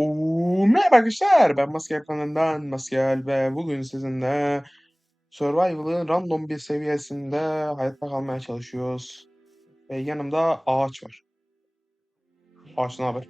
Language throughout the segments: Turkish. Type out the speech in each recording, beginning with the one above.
Merhaba arkadaşlar. Ben Maskel kanalından Maskel ve bugün sizinle Survival'ın random bir seviyesinde hayatta kalmaya çalışıyoruz. Ve yanımda ağaç var. Ağaç ne haber?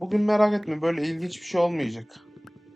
Bugün merak etme böyle ilginç bir şey olmayacak.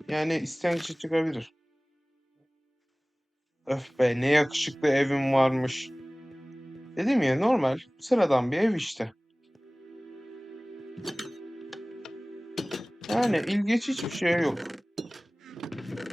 Yani isteyen kişi çıkabilir. Öf be ne yakışıklı evim varmış. Dedim ya normal sıradan bir ev işte. Yani ilginç hiçbir şey yok.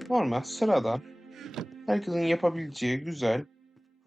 Normal, sıradan. Herkesin yapabileceği güzel.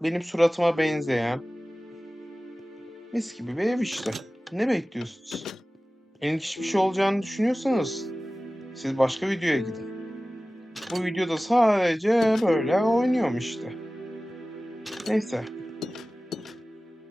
Benim suratıma benzeyen. Mis gibi bir ev işte. Ne bekliyorsunuz? İlginç bir şey olacağını düşünüyorsanız siz başka videoya gidin. Bu videoda sadece böyle oynuyorum işte. Neyse.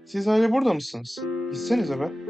Siz hala burada mısınız? Gitsenize be.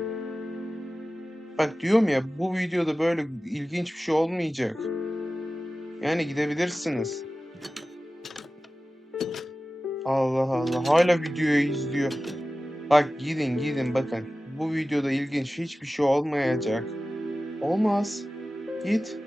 Bak diyorum ya bu videoda böyle ilginç bir şey olmayacak. Yani gidebilirsiniz. Allah Allah hala videoyu izliyor. Bak gidin gidin bakın. Bu videoda ilginç hiçbir şey olmayacak. Olmaz. Git.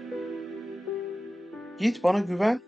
Git bana güven.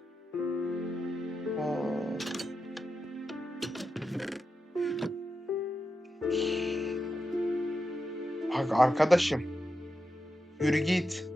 Bak arkadaşım. Yürü git.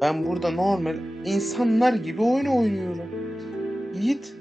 Ben burada normal insanlar gibi oyun oynuyorum. Git.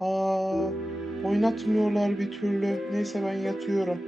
Aa, oynatmıyorlar bir türlü. Neyse ben yatıyorum.